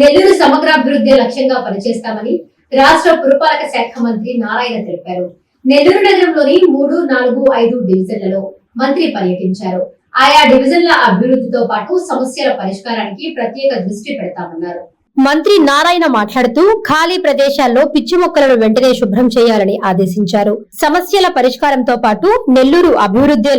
నెల్లూరు సమగ్రాభివృద్ధి లక్ష్యంగా పనిచేస్తామని రాష్ట్ర పురపాలక శాఖ మంత్రి నారాయణ తెలిపారు. నెల్లూరు నగరంలోని మూడు నాలుగు ఐదు డివిజన్లలో మంత్రి పర్యటించారు. ఆయా డివిజన్ల అభివృద్ధితో పాటు సమస్యల పరిష్కారానికి ప్రత్యేక దృష్టి పెడతామన్నారు. మంత్రి నారాయణ మాట్లాడుతూ ఖాళీ ప్రదేశాల్లో పిచ్చి మొక్కలను వెంటనే శుభ్రం చేయాలని ఆదేశించారు. సమస్యల పరిష్కారంతో పాటు నెల్లూరు అభివృద్ధే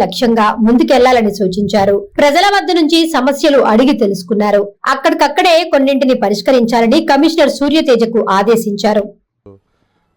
లక్ష్యంగా ముందుకెళ్ళాలని సూచించారు. ప్రజల వద్ద నుంచి సమస్యలు అడిగి తెలుసుకున్నారు. అక్కడికక్కడే కొన్నింటిని పరిష్కరించాలని కమిషనర్ సూర్యతేజకు ఆదేశించారు.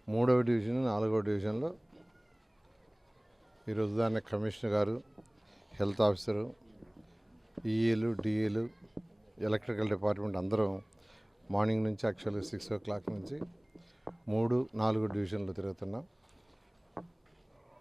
మూడవ డివిజన్ నాలుగవ డివిజన్లో ఈరోజు దాన్ని కమిషనర్ గారు హెల్త్ ఆఫీసరు ఈఏలు డిఏలు ఎలక్ట్రికల్ డిపార్ట్మెంట్ అందరం మార్నింగ్ నుంచి యాక్చువల్గా సిక్స్ ఓ క్లాక్ నుంచి మూడు నాలుగు డివిజన్లు తిరుగుతున్నాం.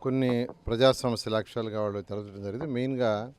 కొన్ని ప్రజా సమస్యలు యాక్చువల్గా వాళ్ళు తిరగడం జరిగింది. మెయిన్గా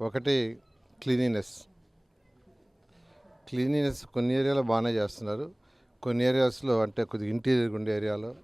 ఒకటి క్లీనినెస్. క్లీనినెస్ కొన్ని ఏరియాలో బాగానే చేస్తున్నారు. కొన్ని ఏరియాస్లో అంటే కొద్దిగా ఇంటీరియర్ ఉండే ఏరియాలో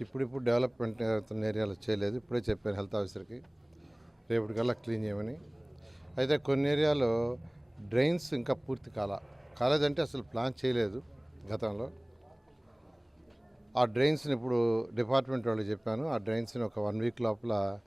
ఇప్పుడిప్పుడు డెవలప్మెంట్ అవుతున్న ఏరియాలో చేయలేదు. ఇప్పుడే చెప్పాను హెల్త్ ఆఫీసర్కి రేపటికల్లా క్లీన్ చేయమని. అయితే కొన్ని ఏరియాలో డ్రైన్స్ ఇంకా పూర్తి కాల. కాలేదంటే అసలు ప్లాన్ చేయలేదు గతంలో. ఆ డ్రైన్స్ని ఇప్పుడు డిపార్ట్మెంట్ వాళ్ళు చెప్పాను ఆ డ్రైన్స్ని ఒక వన్ వీక్ లోపల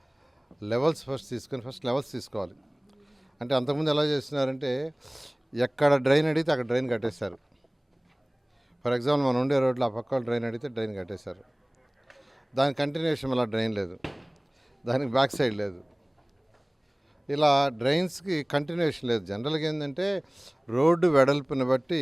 లెవెల్స్ ఫస్ట్ తీసుకొని ఫస్ట్ లెవెల్స్ తీసుకోవాలి. అంటే అంతకుముందు ఎలా చేస్తున్నారంటే ఎక్కడ డ్రైన్ అడిగితే అక్కడ డ్రైన్ కట్టేశారు. ఫర్ ఎగ్జాంపుల్ మనం ఉండే రోడ్లో ఆ పక్క డ్రైన్ అడిగితే డ్రైన్ కట్టేశారు. దాని కంటిన్యూషన్ అలా డ్రైన్ లేదు. దానికి బ్యాక్ సైడ్ లేదు. ఇలా డ్రైన్స్కి కంటిన్యూషన్ లేదు. జనరల్గా ఏంటంటే రోడ్డు వెడల్పుని బట్టి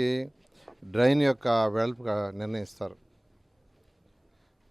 డ్రైన్ యొక్క వెడల్పు నిర్ణయిస్తారు.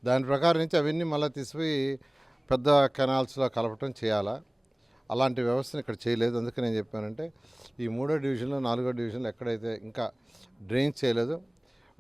దాని ప్రకారం నుంచి అవన్నీ మళ్ళీ తీసిపోయి పెద్ద కెనాల్స్లో కలపటం చేయాలా? అలాంటి వ్యవస్థను ఇక్కడ చేయలేదు. అందుకే నేను చెప్పానంటే ఈ మూడో డివిజన్లో నాలుగో డివిజన్లో ఎక్కడైతే ఇంకా డ్రైన్ చేయలేదు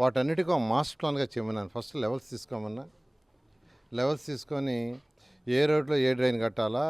వాటన్నిటికీ మాస్టర్ ప్లాన్గా చేయమన్నాను. ఫస్ట్ లెవెల్స్ తీసుకోమన్నా. లెవెల్స్ తీసుకొని ఏ రోడ్లో ఏ డ్రైన్ కట్టాలా?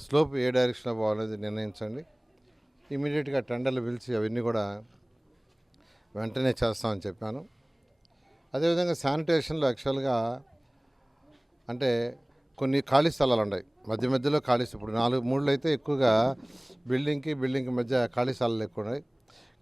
స్లోప్ ఏ డైరెక్షన్లో పోవాలనేది నిర్ణయించండి. ఇమీడియట్గా టెండర్లు పిలిచి అవన్నీ కూడా వెంటనే చేస్తామని చెప్పాను. అదేవిధంగా శానిటేషన్లో యాక్చువల్గా అంటే కొన్ని ఖాళీ స్థలాలు ఉన్నాయి. మధ్య మధ్యలో ఖాళీ ఇప్పుడు నాలుగు మూడులో అయితే ఎక్కువగా బిల్డింగ్కి బిల్డింగ్కి మధ్య ఖాళీ స్థలాలు ఎక్కువ ఉన్నాయి.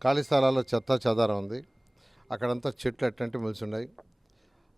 ఖాళీ స్థలాల్లో చెత్త చెదారం ఉంది. అక్కడంతా చెట్లు అట్లాంటివి మొలిచి ఉన్నాయి.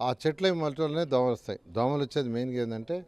ఆ చెట్లు మొలటనే దోమలు వస్తాయి. దోమలు వచ్చేది మెయిన్గా ఏంటంటే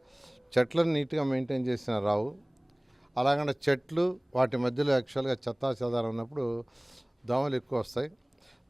చెట్లను నీట్గా మెయింటైన్ చేసిన రావు. అలాగంటే చెట్లు వాటి మధ్యలో యాక్చువల్గా చెత్త చెదారం ఉన్నప్పుడు దోమలు ఎక్కువ వస్తాయి.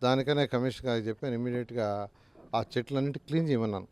దానికనే కమిషన్ గారికి చెప్పాను ఇమీడియట్గా ఆ చెట్లన్నింటి క్లీన్ చేయమన్నాను.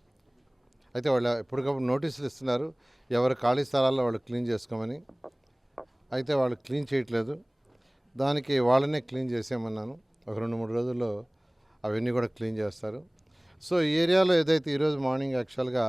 అయితే వాళ్ళు ఎప్పటికప్పుడు నోటీసులు ఇస్తున్నారు ఎవరి ఖాళీ స్థలాల్లో వాళ్ళు క్లీన్ చేసుకోమని. అయితే వాళ్ళు క్లీన్ చేయట్లేదు. దానికి వాళ్ళనే క్లీన్ చేసేయమన్నాను. ఒక రెండు మూడు రోజుల్లో అవన్నీ కూడా క్లీన్ చేస్తారు. సో ఈ ఏరియాలో ఏదైతే ఈరోజు మార్నింగ్ యాక్చువల్గా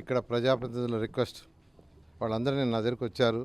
ఇక్కడ ప్రజాప్రతినిధుల రిక్వెస్ట్ వాళ్ళందరూ నేను నా దగ్గరికి వచ్చారు.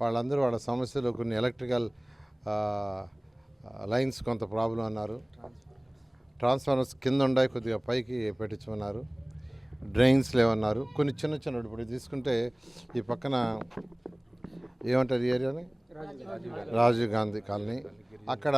వాళ్ళందరూ వాళ్ళ సమస్యలు కొన్ని ఎలక్ట్రికల్ లైన్స్ కొంత ప్రాబ్లం అన్నారు. ట్రాన్స్ఫార్మర్స్ కింద ఉన్నాయి కొద్దిగా పైకి పెట్టించమన్నారు. డ్రైన్స్ లేవన్నారు. కొన్ని చిన్న చిన్న ఇప్పుడు తీసుకుంటే ఈ పక్కన ఏమంటారు ఈ ఏరియాని? రాజీవ్ గాంధీ కాలనీ. అక్కడ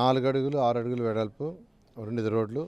నాలుగు అడుగులు ఆరు అడుగులు వెడల్పు రెండు రోడ్లు.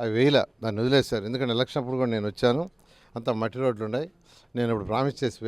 అవి వేయలే. దాన్ని వదిలేశారు. ఎందుకంటే ఎలక్షన్ అప్పుడు కూడా నేను వచ్చాను. అంత మట్టి రోడ్లు ఉన్నాయి. నేను ఇప్పుడు ప్రామిస్ చేసి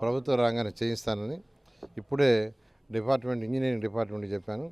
ప్రభుత్వ రంగాన్ని చేయిస్తానని ఇప్పుడే డిపార్ట్మెంట్ ఇంజనీరింగ్ డిపార్ట్మెంట్కి చెప్పాను.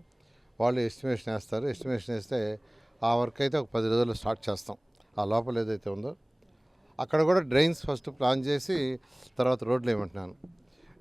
వాళ్ళు ఎస్టిమేషన్ వేస్తారు. ఎస్టిమేషన్ వేస్తే ఆ వర్క్ అయితే ఒక పది రోజుల్లో స్టార్ట్ చేస్తాం. ఆ లోపల ఏదైతే ఉందో. అక్కడ కూడా డ్రైన్స్ ఫస్ట్ ప్లాన్ చేసి తర్వాత రోడ్లు ఏమంటున్నాను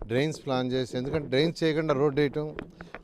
డ్రైన్స్ ప్లాన్ చేసి ఎందుకంటే డ్రైన్స్ చేయకుండా రోడ్ వేయటం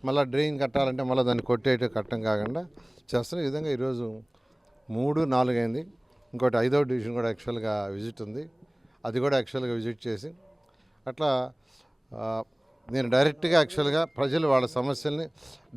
మళ్ళీ డ్రైన్ కట్టాలంటే మళ్ళీ దాన్ని కొట్టేయటం కట్టడం కాకుండా చేస్తున్న ఈ విధంగా ఈరోజు మూడు నాలుగు అయింది ఇంకోటి ఐదవ డివిజన్ కూడా యాక్చువల్గా విజిట్ ఉంది. అది కూడా యాక్చువల్గా విజిట్ చేసి అట్లా నేను డైరెక్ట్గా యాక్చువల్గా ప్రజలు వాళ్ళ సమస్యల్ని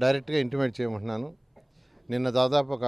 డైరెక్ట్గా ఇంటిమేట్ చేయమంటున్నాను. నిన్న దాదాపు ఒక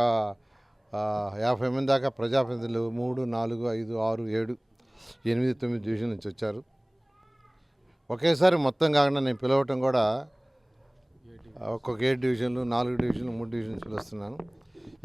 యాభై మంది దాకా ప్రజాప్రతినిధులు మూడు నాలుగు ఐదు ఆరు ఏడు ఎనిమిది తొమ్మిది డివిజన్ నుంచి వచ్చారు. ఒకేసారి మొత్తం కాకుండా నేను పిలవటం కూడా ఒక్కొక్క ఏడు డివిజన్లు నాలుగు డివిజన్లు మూడు డివిజన్స్ పిలుస్తున్నాను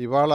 ఇవాళ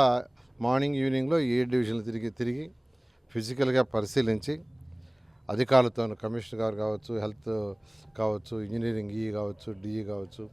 మార్నింగ్ ఈవినింగ్లో ఏ డివిజన్లు తిరిగి తిరిగి ఫిజికల్గా పరిశీలించి అధికారులతో కమిషనర్ గారు కావచ్చు హెల్త్ కావచ్చు ఇంజనీరింగ్ ఈ కావచ్చు డిఈ కావచ్చు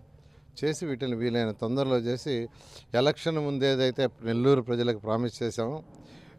చేసి వీటిని వీలైన తొందరలో చేసి ఎలక్షన్ ముందేదైతే నెల్లూరు ప్రజలకు ప్రామిస్ చేశామో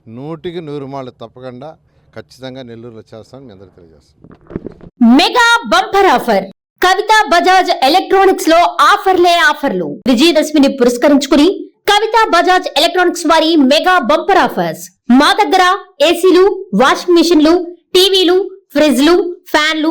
నూటికి నూరు మాళ్ళు తప్పకుండా ఖచ్చితంగా నెల్లూరులో చేస్తామని మీ అందరికీ తెలియజేస్తాం mega bumper offer. Kavitha Bajaj ఎలక్ట్రానిక్స్లో ఆఫర్లే ఆఫర్లు. విజయదశమిని పురస్కరించుకుని కవిత బజాజ్ ఎలక్ట్రానిక్స్ వారి మెగా బంపర్ ఆఫర్స్. మా దగ్గర ఏసీలు వాషింగ్ మిషన్లు టీవీలు ఫ్రిడ్జ్లు ఫ్యాన్లు